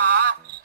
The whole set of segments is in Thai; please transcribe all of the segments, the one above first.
ค้า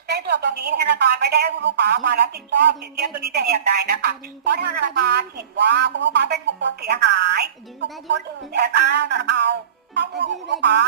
ในส่วนตรงนี้ธนาคารไม่ได้ให้คุณลูกค้ามารับผิดชอบสินเชื่อตัวนี้แต่อย่างใดนะคะ เพราะทางธนาคารเห็นว่าคุณลูกค้าเป็นบุคคลเสียหายถูกคนอื่นแอบอ้างเอาข้อมูลของคุณลูกค้า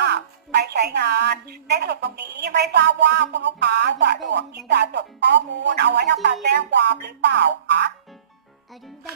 ไปใช้งาน ในส่วนตรงนี้ไม่ทราบว่าคุณลูกค้าสะดวกที่จะจดข้อมูลเอาไว้ทำการแจ้งความหรือเปล่าคะ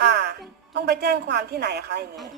ค่ะต้องไปแจ้งความที่ไหนอะคะอย่างนี้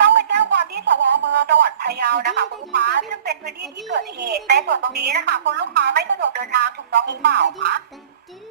ต้องไปะเยานะคะคุณลูกค้าซึ่งเป็นพื้นที่ที่เกิดเหตุในส่วนตรงนี้นะคะคุณลูกค้าไม่สะดวกเดินทางถูกต้องหรือเปล่าคะ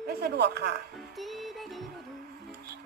ไม่สะดวกค่ะ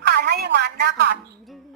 ค่ะถ้าอย่างนั้นนะคะ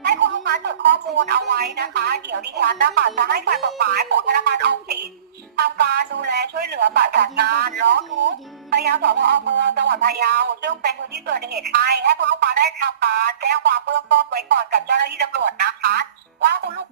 ให้คุณลูกค้าจดข้อมูลเอาไว้นะคะ เดี๋ยวดิฉันนะคะจะให้ฝ่ายกฎหมายของธนาคารออมสินทำการดูแลช่วยเหลือประสานงานร้องทุกข์ไปยังสพเมืองจังหวัดพะเยาซึ่งเป็นพื้นที่เกิดเหตุให้ให้คุณลูกค้าได้ทำการแจ้งความเบื้องต้นไว้ก่อนกับเจ้าหน้าที่ตำรวจนะคะ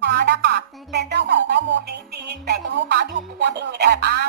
ว่าคุณลูกค้านะคะเป็นเจ้าของข้อมูลนี้จริงแต่คุณลูกค้าถูกคนอื่นแอบอ้าง